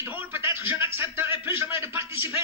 drôle, peut-être je n'accepterai plus jamais de participer